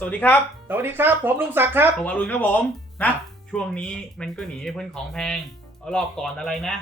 สวัสดีครับ สวัสดีครับ ผมลุงศักดิ์ครับ ผมอรุณครับผมครันะบช่วงนี้มันก็หนีไม่พ้นของแพงเอารอบก่อนอะไรนะ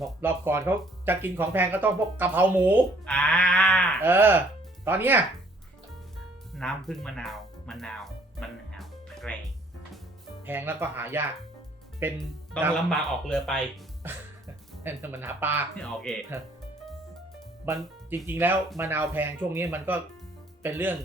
บอกรอบก่อนเขาจะกินของแพงก็ต้องพวกกะเพราหมู อ่า เออ ตอนเนี้ยน้ำพึ่งมะนาว มะนาวมะนาวแพงแพงแล้วก็หายาก เป็นต้องลำบากออกเรือไปเป็นมันหาปลาโอเคมันจริง ๆ แล้วมะนาวแพงช่วงนี้มันก็เป็นเรื่อง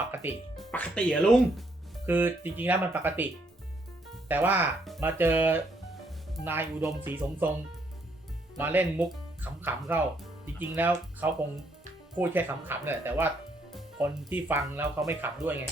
ปกติ ปกติอะลุง คือจริงๆแล้วมันปกติ แต่ว่ามาเจอนายอุดมศรีสมทรง มาเล่นมุกขำๆเข้า จริงๆแล้วเขาคงพูดแค่ขำๆแหละแต่ว่าคนที่ฟังแล้วเขาไม่ขำด้วยไง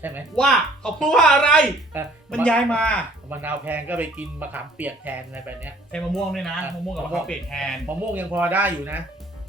ใช่ไหมว่าเขาพูดว่าอะไรเอ่อบรรยายมามะนาวแพงก็ไปกินมะขามเปียกแทนอะไรแบบเนี้ย ใช้มะม่วงด้วยนะอะมะม่วงกับมะมะม่วขางมเปียกแทนมะม่วงยังพอได้อยู่นะ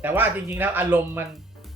แต่ว่าจริงๆแล้วอารมณ์มัน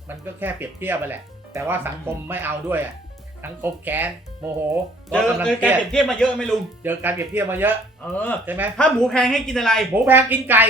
มันก็แค่เปรียบเทียบไปแหละ แต่ว่าสังคมไม่เอาด้วยอะสังคมแค้นโมโหเจอก็กำลังเจอเคการรียเปดรียบเทียบมาเยอะไหมลุงเจอการเปรียบเทียบมาเยอะเออใช่ไหมถ้าหมูแพงให้กินอะไร หมูแพงกินไก่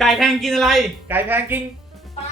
ไก่แพงกินอะไร ไก่แพงกิน ปลา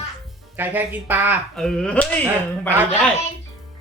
ไก่แพงกินปลา เออเฮ้ยเออไปปลาได้แพง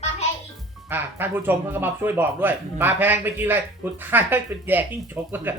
ปลาแพงอีกอะท่านผู้ชมเขาก็มาช่วยบอกด้วยอืม ปลาแพงไปกินอะไรสุดท้ายเป็นแย่กิ้งจกแล้วกัน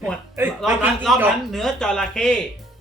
หมดเอ้ยรอบนั้นไปกินรอบจิ้งจกนั้นเนื้อจระเข้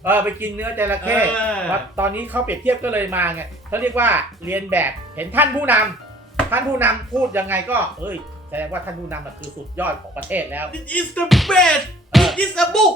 เออไปกินเนื้อจระเข้เออว่าตอนนี้เขาเปรียบเทียบก็เลยมาไงเขาเรียกว่าเรียนแบบเห็นท่านผู้นำท่านผู้นำพูดยังไงก็เอ้ยแสดงว่าท่านผู้นำอะคือสุดยอดของประเทศแล้ว This is the best เออ This is a book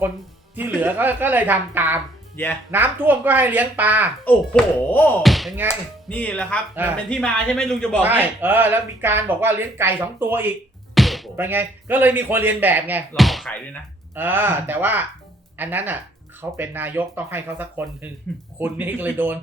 คนที่เหลือก็ก็เลยทำตาม yeah น้ำท่วมก็ให้เลี้ยงปลาโอ้โห เป็นไง นี่แหละครับอ่ามั มันเป็นที่มาใช่ไหมลุงจะบอกใช่เนี่ยเออ แล้วมีการบอกว่าเลี้ยงไก่สองตัวอีกโอ้โหเป็นไง ก็เลยมีคนเรียนแบบไงลองเอาไข่ด้วยนะ เออแต่ว่าอันนั้นอะ เขาเป็นนายกต้องให้เขาสักคนหนึ่งคุณนี่ก็เลยโดน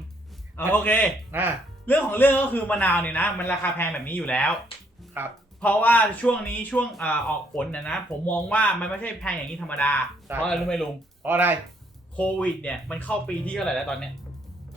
เอาโอเค นะเรื่องของเรื่องก็คือมะนาวเนี่ยนะ มันราคาแพงแบบนี้อยู่แล้ว ครับ เพราะว่าช่วงนี้ช่วงเอ่อออกผลนะนะ ผมมองว่ามันไม่ใช่แพงอย่างนี้ธรรมดา ใช่ เพราะอะไรรู้ไหมลุงเพราะอะไรโควิดเนี่ยมันเข้าปีที่เท่าไหร่แล้วตอนเนี้ย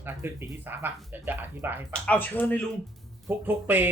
นั่นคือปีที่สามอะเดี๋ยวจะอธิบายให้ฟัง เอาเชิญเลยลุงทุกทุกปี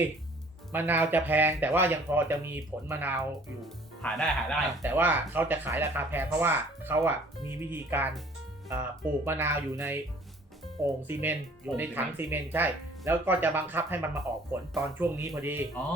มะนาวจะแพงแต่ว่ายังพอจะมีผลมะนาวอยู่ หาได้หาได้ แต่ว่าเขาจะขายราคาแพงเพราะว่าเขาอะมีวิธีการเอ่อปลูกมะนาวอยู่ในโอ่งซีเมนต์อยู่ในถังซีเมนต์ใช่ แล้วก็จะบังคับให้มันมาออกผลตอนช่วงนี้พอดี อ๋อ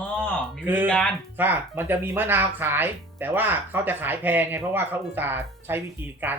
มีวิธีการค่ะ มันจะมีมะนาวขาย แต่ว่าเขาจะขายแพงไงเพราะว่าเขาอุตส่าห์ใช้วิธีการ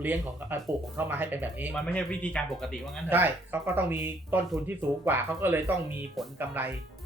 เลี้ยงของเอ่อปลูกของเขามาให้เป็นแบบนี้ มันไม่ใช่วิธีการปกติว่างั้นเถอะ ใช่เขาก็ต้องมีต้นทุนที่สูงกว่าเขาก็เลยต้องมีผลกำไร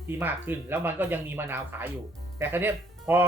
ที่มากขึ้น แล้วมันก็ยังมีมะนาวขายอยู่ แต่ครั้นี้ยพอ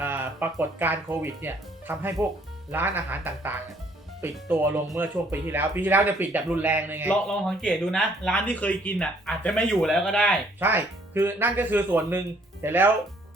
อาปรากฏการณ์โควิดเนี่ยทำให้พวกร้านอาหารต่างๆเนี่ยปิดตัวลงเมื่อช่วงปีที่แล้ว ปีที่แล้วเนี่ยปิดแบบรุนแรงเลยไงลองลองสังเกตดูนะ ร้านที่เคยกินอะอาจจะไม่อยู่แล้วก็ได้ ใช่ คือนั่นก็คือส่วนหนึ่งแต่แล้ว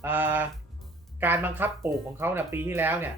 อ่าการบังคับปลูกของเขาเนี่ยปีที่แล้วเนี่ย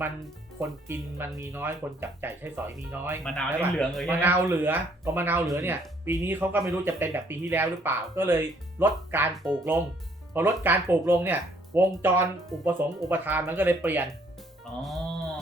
มัน คนกินมันมีน้อยคนจับจ่ายใช้สอยมีน้อยมะนาวใช่นี่ปะเหลืองเลยใช่มะไหมนาวเหลือพอมะนาวเหลือเนี่ย ปีนี้เขาก็ไม่รู้จะเป็นแบบปีที่แล้วหรือเปล่า ก็เลยลดการปลูกลง พอลดการปลูกลงเนี่ยวงจรอุปสงค์อุปทานมันก็เลยเปลี่ยนอ๋อ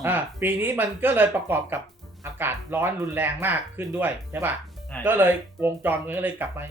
อ่าปีนี้มันก็เลยประกอบกับอากาศร้อนรุนแรงมากขึ้นด้วยใช่ปะใช่ก็เลยวงจรมันก็เลยกลับมา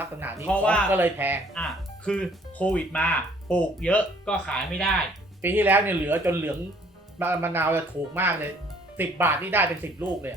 ลักษณะนี้เพราะว่าของก็เลยแพงอะคือโควิดมาปลูกเยอะก็ขายไม่ได้ ปีที่แล้วเนี่ยเหลือจนเหลือง มะนาวจะถูกมากเลยสิบบาทนี่ได้เป็นสิบลูกเลย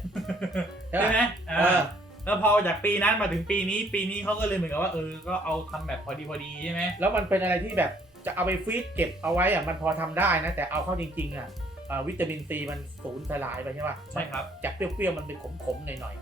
ใช่ใช่ไหไหมมเออ่าอแล้วพอจากปีนั้นมาถึงปีนี้ ปีนี้เขาก็เลยเหมือนกับว่าเออ ก็เอาทำแบบพอดีพอดีใช่ไหมแล้วมันเป็นอะไรที่แบบจะเอาไปฟรีซเก็บเอาไว้อะมันพอทำได้นะ แต่เอาเข้าจริงๆอะอ่าวิตามินซีมันสูญสลายไปใช่ป่ะใช่ครับ จากเปรี้ยวๆมันเป็นขมๆหน่อย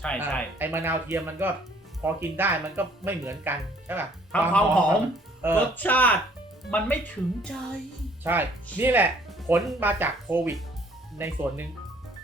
ใช่ๆใช่อ่าไอ้มะนาวเทียมมันก็พอกินได้มันก็ไม่เหมือนกันใช่ป่ะความความหอมเอรอสชาติ มันไม่ถึงใจ ใช่ นี่แหละ ผลมาจากโควิด ในส่วนหนึ่ง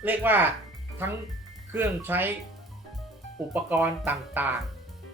เรียกว่าทั้งเครื่องใช้อุปกรณ์ต่าง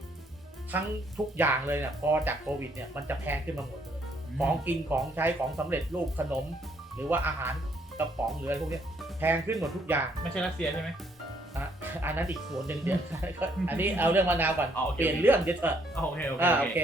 ๆ ทั้งทุกอย่างเลยเนี่ยพอจากโควิดเนี่ยมันจะแพงขึ้นมาหมดเลยของกินของใช้ของสำเร็จรูปขนม หรือว่าอาหารกระป๋องหรืออะไรพวกเนี้ยแพงขึ้นหมดทุกอย่าง ไม่ใช่รัสเซียใช่ไหมอะอันนั้นอีกส่วนหนึ่งเดี๋ยวอันนี้เอาเรื่องมะนาวก่อนอ๋อโอเคเปลี่ยนเรื่องเดี๋ยวเถอะอ๋อโอเคโอเคอ่าโอโอเคเค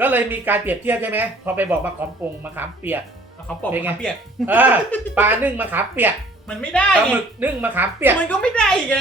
ก็เลยมีการเปรียบเทียบใช่ไหมพอไปบอกมะขามปรุงมะขามเปียก เขาปอกเป็นไงมะขามเปียกเออปลานึ่งมะขามเปียกมันไม่ได้ปลาหไงมึกนึ่งมะขามเปียกมันก็ไม่ได้ไง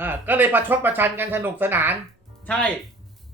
อ่าก็เลยประชดประชันกันสนุกสนาน ใช่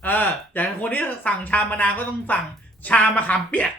เอออย่างคนที่สั่งชามะนาวก็ต้องสั่งชามะขามเปียก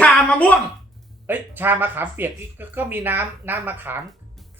ชามะม่วงเอ้ยชามะขามเปียกนี่ก็ก็มีน้ำน้ำมะขาม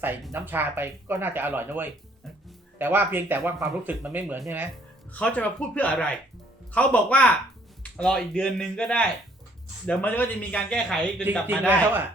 ใส่น้ำชาไปก็น่าจะอร่อยนะเว้ยแต่ว่าเพียงแต่ว่าความรู้สึกมันไม่เหมือนใช่ไหมเขาจะมาพูดเพื่ออะไร เขาบอกว่ารออีกเดือนหนึ่งก็ได้ เดี๋ยวมันก็จะมีการแก้ไขจนจกลับริงมาๆได้แล้วอะ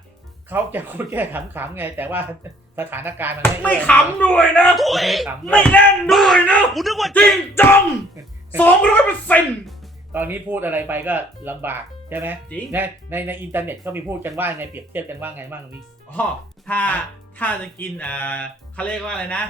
เขาจะพูดแค่ขำๆไง แต่ว่าสถานการณ์มันไม่ไม่ขำด้วยนะทุยไม่ขำด้วยไม่แน่นด้วยนะกูนึกว่าจริงจังสองร้อยเปอร์เซ็นต์ตอนนี้พูดอะไรไปก็ลำบากใช่ไหมจริงในในในอินเทอร์เน็ตเขามีพูดกันว่าไงเปรียบเทียบกันว่าไงบ้างนี่อ๋อถ้าถ้าจะกินอ่าเขาเรียกว่าอะไรนะ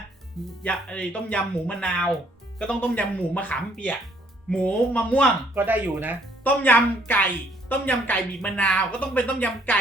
ยะไอ้ต้มยำหมูมะนาว ก็ต้องต้มยำหมูมะขามเปียกหมูมะม่วงก็ได้อยู่นะ ต้มยำไก่ ต้มยำไก่บีบมะนาว ก็ต้องเป็นต้มยำไก่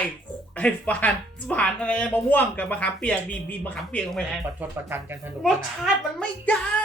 ไอ้ฝานฝานอะไรมะม่วงกับมะขามเปียกบีบบีบมะขามเปียกลงไปประชดประชันกันสนุกรสสนานชาติมันไม่ได้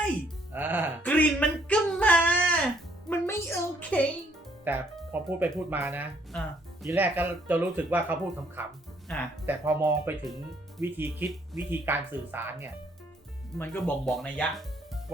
อ่า กลิ่นมันก็มา มันไม่โอเคแต่พอพูดไปพูดมานะ อ่าทีแรกก็จะรู้สึกว่าเขาพูดขำอ่าๆแต่พอมองไปถึงวิธีคิดวิธีการสื่อสารเนี่ย มันก็บ่งบอกนัยยะ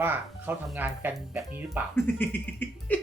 ว่าเขาทำงานกันแบบนี้หรือเปล่า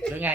หรือไง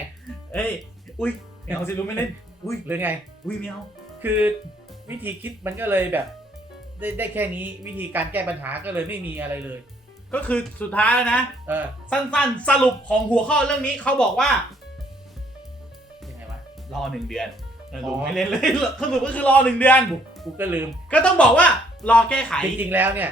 เอ้ย อุ้ยไม่เอาสิรู้ไม่เล่น อุ้ยหรือไง อุ้ยไม่เอาคือวิธีคิดมันก็เลยแบบ ได้ได้แค่นี้วิธีการแก้ปัญหาก็เลยไม่มีอะไรเลย ก็คือสุดท้ายแล้วนะ เออ สั้นๆ สรุปของหัวข้อเรื่องนี้เขาบอกว่ายังไงวะรอหนึ่งเดือนเอออ๋อลุงไม่เล่นเลยสรุปก็คือรอหนึ่งเดือนกูกูก็ลืม ก็ต้องบอกว่ารอแก้ไขจริงๆแล้วเนี่ย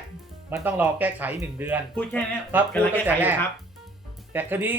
มันต้องรอแก้ไขหนึ่งเดือน พูดแค่นี้ครับกำลังแก้ไขพูดตั้งแต่อแรกยู่ครับ แต่คราวนี้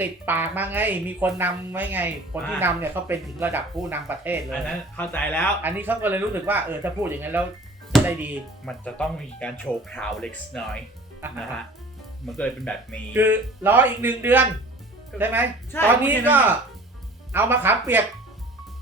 ติดปากมาไง มีคนนำไว้ไง คนที่นำเนี่ยเขาเป็นถึงระดับผู้นำประเทศเลอัยนนั้นเข้าใจแล้ว อันนี้เขาก็เลยรู้สึกว่าเออถ้าพูดอย่างนั้นแล้วจะได้ดีมันจะต้องมีการโชว์พราวเล็กน้อยนะฮะมันก็เลยเป็นแบบนี้ คือรออีกหนึ่งเดือนใช่ไหมใช่ ตอนนี้ก็เอามาขามเปียก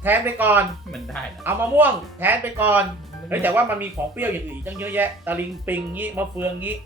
แทนไปก่อน มันได้นะ เอามะม่วงแทนไปก่อน เฮ้ยแต่ว่ามันมีของเปรี้ยวอย่างอื่นอีกตั้งเยอะแยะตะลิงปิงงี้มะเฟืองงี้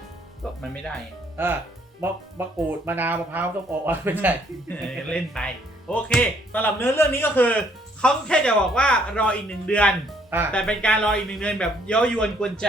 ก็มันไม่ได้ไงเออมะมะกรูดมะนาวมะพร้าวส้มโออ๋อไม่ใช่เออเล่นไป โอเคสำหรับเนื้อเรื่องนี้ก็คือเขาแค่จะบอกว่ารออีกหนึ่งเดือน อ่าแต่เป็นการรออีกหนึ่งเดือนแบบเย้ายวนกวนใจ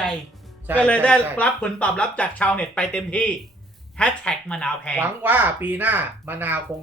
ใช่ก็เลยได้ใช่ใช่รับผลตอบรับจากชาวเน็ตไปเต็มที่แฮชแท็กมะนาวแพงหวังว่าปีหน้ามะนาวคง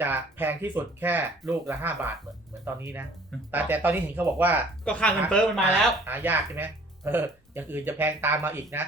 จะแพงที่สุดแค่ลูกละห้าบาทเหมือนเหมือนตอนนี้นะ แต่แต่ตอนนี้เห็นเขาบอกว่าก็ค่าเงินเฟ้อมันมาแล้ว หายากใช่ไหมเอออย่างอื่นจะแพงตามมาอีกนะ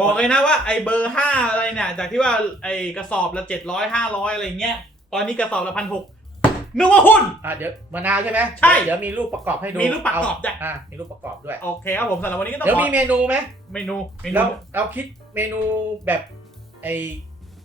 บอกเลยนะว่าไอเบอร์ห้าอะไรเนี่ย จากที่ว่าไอกระสอบละเจ็ดร้อยห้าร้อยอะไรเงี้ย ตอนนี้กระสอบละพันหกนึกว่าหุ้น อ่าเดี๋ยวมะนาวใช่ไหมใช่ เดี๋ยวมีรูปประกอบให้ดู มีรูปประกอบจ้ะอ่ามีรูปประกอบด้วย โอเคครับผมสำหรับวันนี้ก็ต้องเดี๋ยวขอมีเมนูไหมเมนู เมนูเราเราคิดเมนูแบบไอ้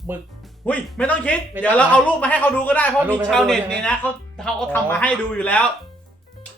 หมึก หุ้ยไม่ต้องคิด ไม่ต้อง เดี๋ยวเราเอารูปมาให้เขาดูก็ได้ เพราะเอารูมีปให้ชาวเขาดูเน็ตใช่ไหมเนี่ยนะเขาเขาก็อ๋อทำมาให้ดูอยู่แล้ว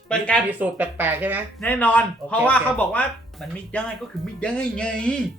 เป็นการมีสูตรแปลกๆใช่ไหม แน่นอน โอเค เพราะว่าโอเคเขาบอกว่ามันไม่ได้ก็คือไม่ได้ไง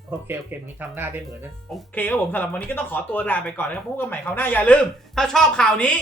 โอเคโอเคมีทำหน้าได้เหมือนนะ โอเคครับผมสำหรับวันนี้ก็ต้องขอตัวลาไปก่อนนะครับพบกันใหม่คราวหน้าอย่าลืม ถ้าชอบข่าวนี้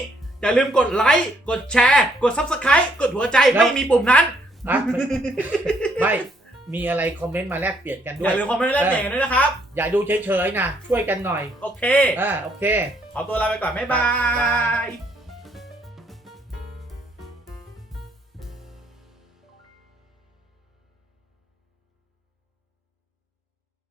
อย่าลืมกดไลค์กดแชร์ กด subscribe กดหัวใจไม่มีปุ่มนั้นอะไม่ มีอะไรคอมเมนต์มาแลกเปลี่ยนกันอด้วยย่าลืมคอมเมนต์แลกเปลี่ยนกันด้วยนะครับ อย่าดูเฉยๆนะช่วยกันหน่อยโอเค อ่าโอเค ขอตัวลาไปก่อน บ๊ายบาบ๊ายบาย ย